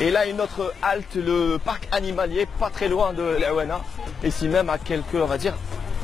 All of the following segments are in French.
Et là, une autre halte, le parc animalier, pas très loin de l'Awana. Ici même à quelques, on va dire,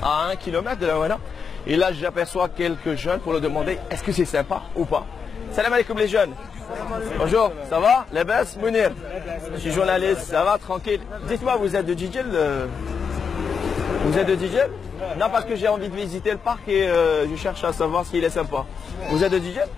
à un kilomètre de l'Awana. Et là, j'aperçois quelques jeunes pour leur demander est-ce que c'est sympa ou pas? Salam alaikum les jeunes. Bonjour, ça va? Les baisses, Mounir Je suis journaliste, ça va, tranquille. Dites-moi, vous êtes de Djidjel euh, Vous êtes de Djidjel? Non, parce que j'ai envie de visiter le parc et euh, je cherche à savoir s'il est sympa. Vous êtes de Djidjel?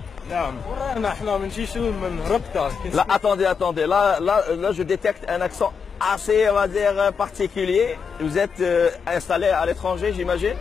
Là, attendez, attendez. Là, là, là, je détecte un accent assez, on va dire, particulier. Vous êtes euh, installé à l'étranger, j'imagine?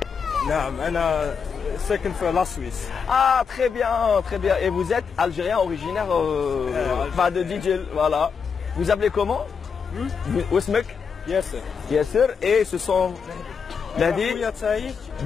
Ah, très bien, très bien. Et vous êtes algérien originaire euh, bah, de Dijil, voilà. Vous appelez comment? Hmm? Yes, sir. Yes, sir. Et ce sont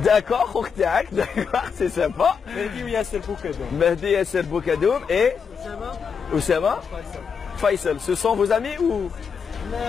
D'accord, Khoukhtiak, d'accord, c'est sympa. Mehdi ou Yasser Boukadoum Mehdi Yasser Boukadoum et? Oussama? Faisal. Ce sont vos amis ou?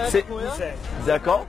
C'est D'accord.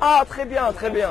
Ah, très bien, très bien.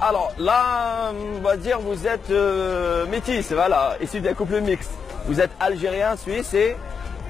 Alors là, on va dire vous êtes euh, métis, voilà, issu d'un couple mixte. Vous êtes algérien, suisse et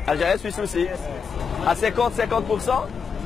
algérien, suisse aussi. À 50-50%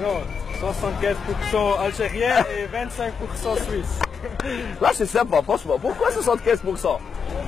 Non, 75% algérien et 25% suisse. Là, c'est sympa, franchement. Pourquoi 75%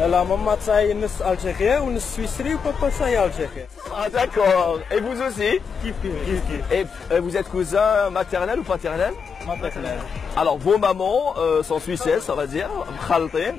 La maman, ça est algérien ou une suisserie ou papa, ça est algérien. Ah, d'accord. Et vous aussi? Kif, kif, kif. Et euh, vous êtes cousin maternel ou paternel? Maternel. Alors, vos mamans euh, sont suisses on va dire.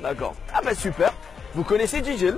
D'accord. Ah ben, super. Vous connaissez Djigil?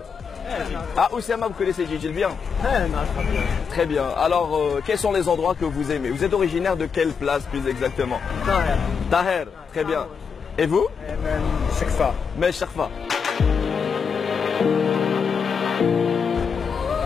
Ah, Oussama, vous connaissez Gigi bien eh, Très bien. Alors, euh, quels sont les endroits que vous aimez? Vous êtes originaire de quelle place plus exactement? Taher. Taher, très bien. Ah, Et vous? Eh, ben, Chakfa. Mais Chakfa.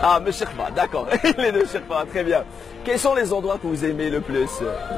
Ah, mais Sharfa, d'accord. les deux Sharfa, très bien. Quels sont les endroits que vous aimez le plus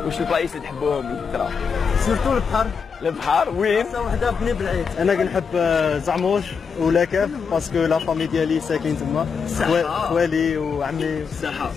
وش البلايص اللي تحبوهم الكثرة سيرتو البحر البحر وين حتى وحده بني بالعيد انا كنحب زعموش ولاكاف باسكو لا فامي ديالي ساكنين تما خوا- خوالي وعمي Saha.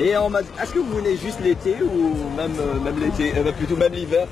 Et en Mad- est-ce que vous venez juste l'été ou même, euh, même l'été, euh, plutôt même l'hiver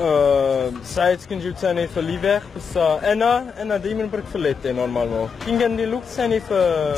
آه، ساعات كنجيو ثاني في ليفير بس آه، انا انا دائما برك في الليتي نورمالمون كي كندير الوقت ثاني في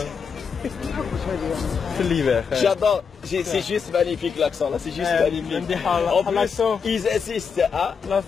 c'est juste magnifique l'accent là, c'est juste magnifique. En plus, ils insistent. Non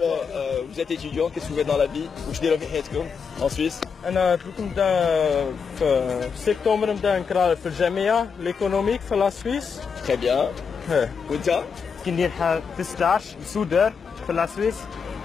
mais vous êtes étudiant, qu'est-ce que vous faites dans la vie Où je développe en Suisse أنا قلت لكم في سبتمبر نبدا نقرا في الجامعة ليكونوميك في لا سويس بيان وانت كي ندير 16 سودر في لا سويس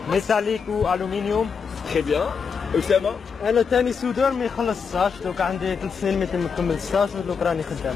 ميتاليك والومنيوم تري بيان Oussama أنا ثاني سودر مي خلص 16 دوك عندي ثلاث سنين نكمل 16 ودوك راني خدام.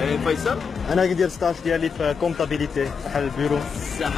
Et Faisal أنا كندير 16 ديالي في كومتابيليتي بحال البيرو.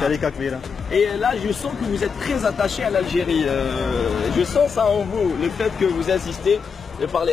شركة كبيرة. Et là, je sens que vous êtes très attaché à l'Algérie. Euh, je sens ça en vous, le fait que vous insistez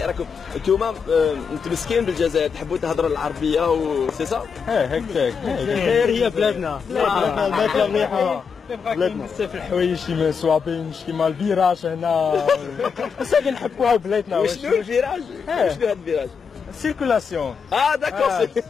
arabe. انتوما آه، متمسكين بالجزائر تحبوا تهضروا العربيه و سي سا ها هكاك الجزائر هي بلادنا. بلادنا الماكله مليحة. بلادنا بزاف الحوايج كيما صوابين كيما الفيراج هنا بس كنحبوها بلادنا وشنو الفيراج؟ آه. وشنو هاد الفيراج؟ سيركولاسيون Ah d'accord, Ah. c'est...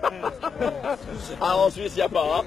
ah en Suisse, il n'y a pas. hein.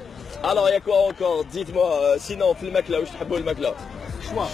Alors, il y a quoi encore Dites-moi, euh, sinon, في الماكلة واش تحبوا الماكلة؟ شوا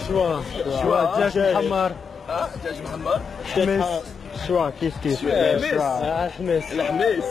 شوا. دجاج محمر اه دجاج محمر حميس شوا كيف كيف؟ شوا الحماس. الحماس.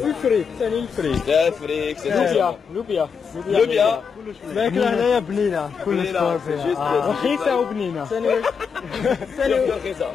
والفريك ثاني الفريك لا الفريك لوبيا لوبيا. لوبيا ماكله هنايا بنينه آه. كلش رخيصة وبنينه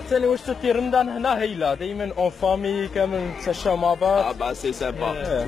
سالي واش تدي رمضان هنا هيلا دائما اون فامي كامل نتعشاو مع بعض. آه با سي سامبا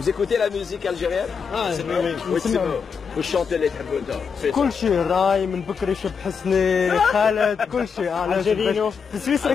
ميوزيك الجيريان آه سي وي آه وشونتي اللي تحبو انت كل شيء راي من بكري شب حسني خالد كل شيء الجيرينو في سويسرا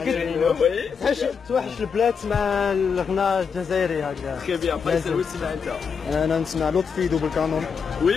توحش توحش البلاد مع الغناء الجزائري هكذا تخي بيان فيصل وين تسمع انت؟ أنا نسمع لطفي دوبل كانون وي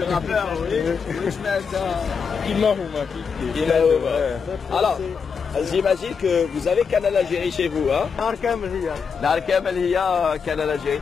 رابور وي وين تسمع انت؟ Alors, j'imagine que vous avez Canal Algérie chez vous, hein? L'Arkham a euh, Canal Algérie.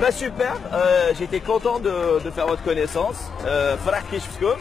Ben super, euh, j'étais content de, faire votre connaissance. Frère euh,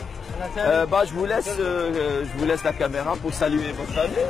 euh ben, je vous laisse je vous laisse la caméra pour saluer votre famille.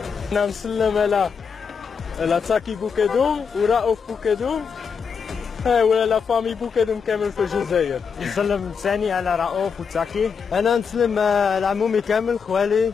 ولا لا فامي بوكادوم كامل في الجزائر نسلم ثاني على رؤوف وتاكي أنا نسلم على عمومي كامل خوالي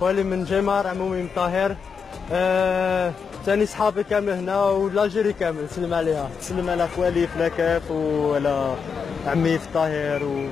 خوالي من جمار عمومي من طاهر ثاني صحابي كامل هنا والجيري كامل سلم عليها سلم على خوالي في لاكاف وعلى عمي في الطاهر و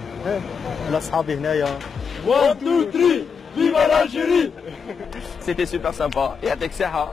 على صحابي هنايا 1, 2, 3, viva l'Algérie! C'était super sympa. يعطيك صحة.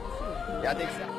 يعطيك صحة.